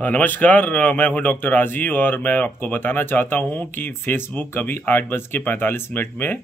हाँ, नमस्कार मैं हूँ डॉक्टर राजीव और मैं आपको बताना चाहता हूँ कि फेसबुक अभी आठ बज के पैंतालीस मिनट में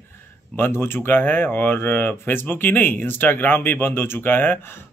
बंद हो चुका है और फेसबुक ही नहीं इंस्टाग्राम भी बंद हो चुका है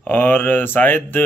और शायद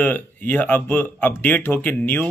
यह अब अपडेट होके न्यू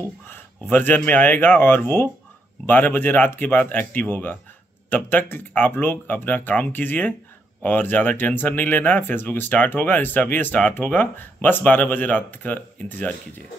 वर्जन में आएगा और वो बारह बजे रात के बाद एक्टिव होगा। तब तक आप लोग अपना काम कीजिए और ज़्यादा टेंशन नहीं लेना है फेसबुक स्टार्ट होगा इंस्टा भी स्टार्ट होगा बस बारह बजे रात का इंतज़ार कीजिए।